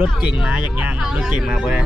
รถเก่งมาอย่างย่างรถเก่งมาบ่ได้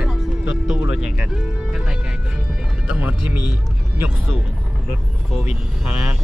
รถตู้รถอย่างกันก็ไปไกลต้องรถที่มียกสูงรถโฟวินเท่านั้น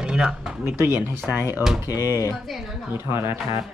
อันนี้เนาะมีตู้เย็นให้ใส่โอเคมีโทรทัศน์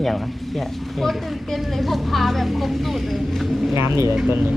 นนี้อย่างไรเที่ยโคตรตื่นเต้นเลยพกพาแบบครบสูตรเลยงามดีเลยต้นนี้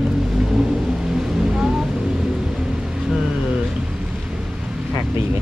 เออหักดีไหม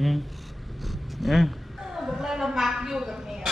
อืมอืมบุกเลยเรามักอยู่กับแมว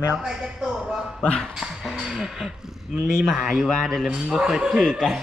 แมวไปจะโตวะว่ามันมีหมาอยู่บ้านเดี๋ยวมันไม่เคยถือกัน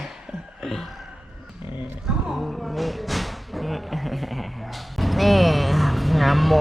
มโม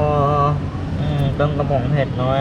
อืมต้นกระป๋องเผ็ดน้อย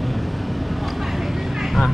อืมอะ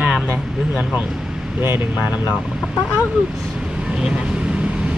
งามเลยดูเงินของเรื่อยดึงมานำเราเอ้านี่ฮะ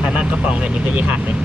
ถ้านักกระป๋องเผ็ดนี่คือยี่หักเลย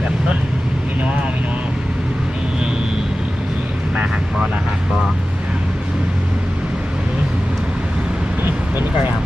แบบต้นมีน้อมีน้อนี่นาหักบอนาหักบอเป็นนี่ก็ยาว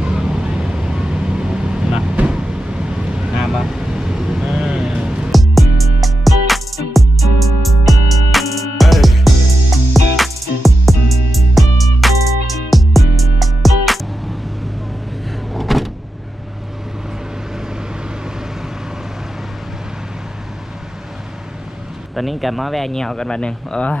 ตอนนี้กลับมาแวะเงียวกันวันหนึ่งเออ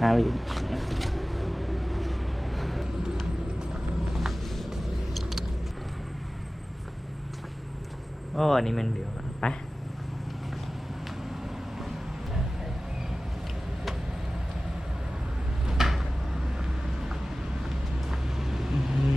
ฮาวิโอ้อันนี้มันเดี๋ยวไป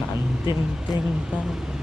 มันเต็มเต็มไป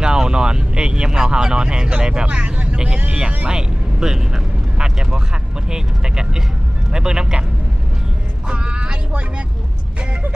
เงียบเงียบเงานอน เอ้ยเงียบเงาหาวนอนแทนก็เลยแบบจะเห็นอีอย่างไม่เบิ่งแบบอาจจะบ่คักบ่เท่แต่ก็เอ้ยไว้เบิ่งน้ำกันอ่าอีบอยแม่กู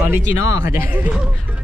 ออริจินอลเขาจะ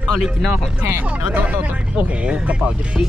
ออริจินอลของแท้เอาโตะโตะโต๊ะโอ้โหกระเป๋าจุดจิ๊ก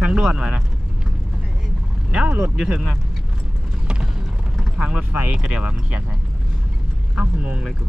ทางด่วนมานะเนาะรถอยู่เทิงอะ ทางรถไฟก็เดี๋ยวว่ามันเขียนใส่เอ้างงเลยกู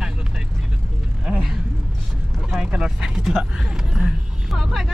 ทางรถไฟมีรถตู้เอ้ยรถไฟกับรถไฟตัว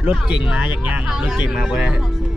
รถเก่งมาอย่างย่างรถเก่งมาบ่ได้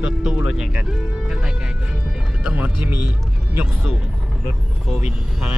รถตู้รถอย่างกันถ้าไปไกลก็ไม่ได้ต้องรถที่มียกสูงรถโฟวินเท่า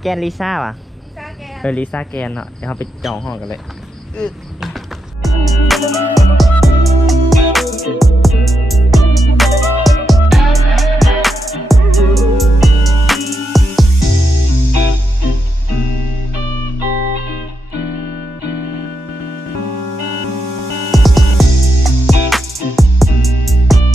แกนลิซ่าว่ะจ้าแกเออลิซ่าแกนเนาะเดี๋ยวเขาไปจองห้องกันเลย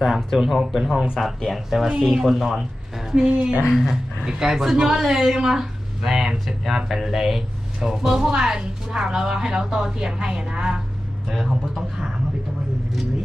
สามจูนห้องเป็นห้องสามเตียง แต่ว่าสี่คนนอนนี่ใกล้ๆบนสุดยอดเลยมาแรงสุดยอดไปเลยโอ้โหเบอร์พวกกันกูถามแล้วว่าให้เราต่อเตียงให้อะนะเออเขาบ่ต้องถามเขาไปตัวเองเลย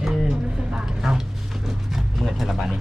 เออไม่เคยบ้าเอาเมื่อเทเลบานี้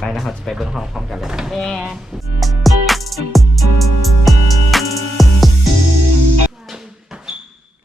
ไปแล้วเขาจะไปเบิ้งห้องพร้อมกันเลย แม่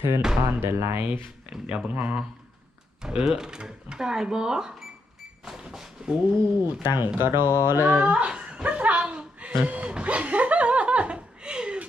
Turn on the light เดี๋ยวเบิ้งห้องเนาะ เออ ตายบออู้ตั้งกระดอเลยทำ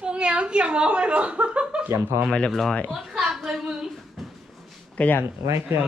มงแงวเกี่ยวมองไปบอเตรียมพร้อมไว้เรียบร้อยโคตรขับเลยมึง ก็อยากไว้เครื่อง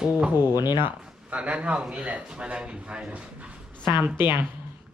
โอ้โห นี่เนาะ ตอนนั้นห้องนี้แหละ มานั่งอยู่ไทยนะสามเตียง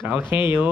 ก็โอเคอยู่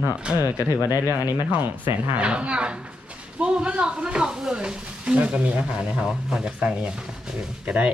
เนาะ เออ ก็ถือว่าได้เรื่องอันนี้มันห้องแสนห้าเนาะงาม บูมันหลอกก็มันหลอกเลยแล้วก็มีอาหารในเฮาพอจากสั่งเองเออก็ได้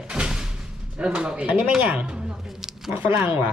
เออมันเราเองอันนี้ไม่หยังมันหลอกเลยมักฝรั่งว่ะ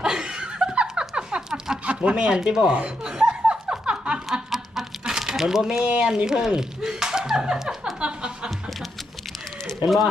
โบแมนที่บอกมันโบแมนนี่เพิ่งเห็นบ่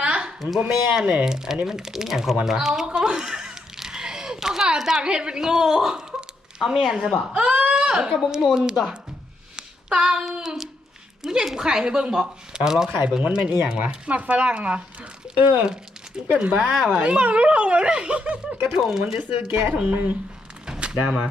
ฮะมันโบแมนเลยอันนี้มันอีหยังของมันวะเอาก็เอาขาจากเห็ดเป็นงูเอาแมนใช่ป่ะเออมันก็บงมนตัว ตังมึงอยากกูไข่ให้เบิ่งบอกเอาลองขายเบิ่งมันเป็นอีหยังวะ หมักฝรั่งอะเออมันเป็นบ้าว่ะมึงรู้ทงแล้วนี่กระทงมันจะซื้อแก้ทงหนึงได้มา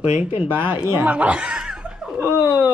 เอ้ยเป็นบ้าอีหยังหมักฝรั่งเออ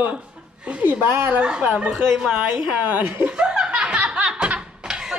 มึงผีบ้าแล้วป่ามึงเคยมาอีห่านี่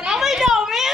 เอาไม่ดมนี่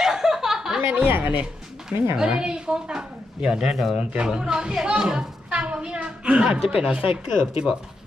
มันแม่นอีหยังอันนี้ไม่หยังเออวะนี่โกงตังค์เดี๋ยวเดี๋ยวเดี๋ยวลองแกะเบิ่งกูนอนเตียงเดียวตังค์มาพี่นะอาจจะเป็นเอาใส่เกิบที่บอกเ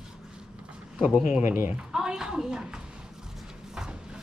กิบบ่ฮู้เป็นอีหยังเอาอันนี้ของนี้อะ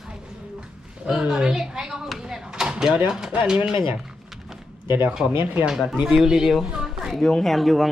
ใครจะไม่รู้เอเอออตอนนั้นเล่นให้ก็ห้องนี้แหละเนาะเดี๋ยวเดี๋ยวแล้วอันนี้มันเป็นหยังเดี๋ยวเดี๋ยวขอเมียนเครื่องก่อนรีวิวรีวิวรีวิวโรงแรมอยู่วัง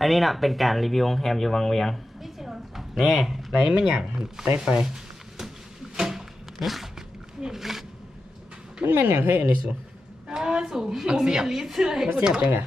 อันนี้น่ะเป็นการรีวิวโรงแรมอยู่วังเวียงนี่สินอนนี่อะไรนี่มันหยังใต้ไฟนี่มันแม่นหยังเฮ้ยอันนี้สูอ่าสูงมูมีลิสเสื้อให้มันกูเสียบจังไง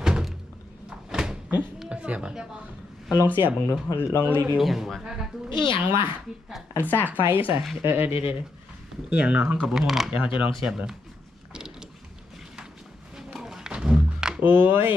เสียบอะเอาลองเสียบเบังดูลองรีวิวยังวะอีหยังวะอันซากไฟใส่เออเออเดี๋ยวเดี๋ยวเดี๋ยวอีหยังเนาะห้องกับบุ้งเนาะเดี๋ยวเขาจะลองเสียบดูโอ้ย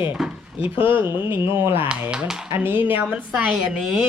อีเพิ่งมึงนี่โง่หลายมัน อันนี้แนวมันใส่อันนี้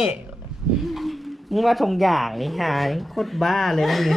มึงว่าทงอย่างนี่ฮะโคตรบ้าเลยมึงนี่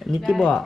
อันนี้ที่บอก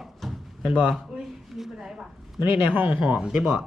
เป็นบอกอุ้ยมีไปไหนวะมันนี่ในห้องหอมที่บอก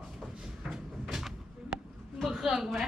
มึงเครื่องกูไหม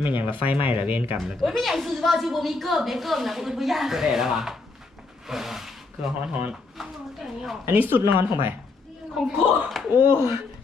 ไม่อย่างละไฟไหม้ละเวียนกรรมแล้วก็โอ้ยไม่อยากซื้อว่าซื้อบ่มีเกิบเด้เกิบนะคุณผู้ยากก็ได้แล้ววะเครื่องฮ้อนฮ้อนอันนี้สุดนอนของไผของกูโอ้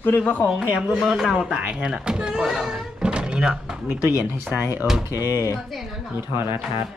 กูนึกว่าของแฮมก็มาเน่าตายแทนอะก็เราให้อันนี้เนาะมีตู้เย็นให้ใส่โอเคเอาเจ๋นั้นเหรอมีโทรทัศน์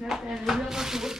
แล้วแต่เรื่องก็ชุด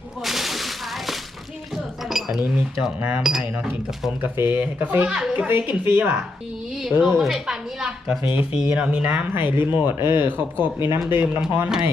กูขอเรื่องสุดท้ายนี่มีเกิบใส่หร ออันนี้มีเจอกน้ำให้เนาะกินกาแฟกาแฟให้กาแฟกาแฟกินฟรีป่ะดีเออเขาก็ใส่ปั่นนี้ล่ะกาแฟฟรีเนาะมีน้ำให้รีโมทเออครบครบมีน้ำดื่มน้ำร้อนให้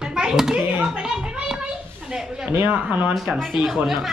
ไปไปโอเคไปเล่นไปไปไปอันเด็กอันนี้เนาะเขานอนกันสี่คนเนาะ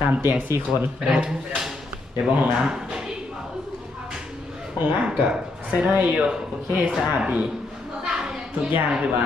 สามเตียงสี่คนไปได้ไปได้เดี๋ยวบอกห้องน้ำห้องน้ำก็ใช้ได้อยู่โอเคสะอาดดีทุกอย่างคือว่า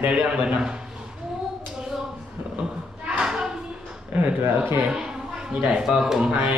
ได้เรื่องเบิดเนาะ เออถือว่าโอเคมีได้ป่าผมให้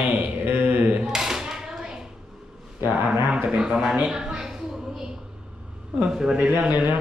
เออก็อาบน้ำก็เป็นประมาณนี้ เออถือว่าได้เรื่องได้เรื่อง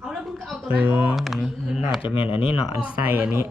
เอาแล้วมึงก็เอาตัวเอนั้นอออกอันนี้น่าจะเป็นอันนี้เนาะอันใส่อันนี้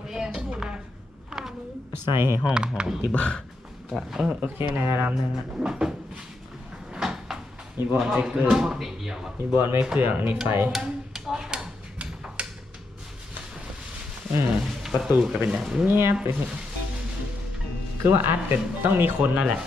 ใส่ให้ห้องหอมที่บ้านก็เออโอเคในระดับหนึงละมีบอลไปเกลือห้องมีบอลไว้เครื่องอันนี้ไฟ อืมประตูก็เป็นแบบเงียบไปสิคือว่าอัดก็ต้องมีคนนั่นแหละ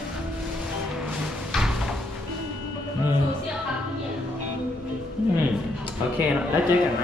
อืมอืมโอเคเนอะแล้วเจอกันไหม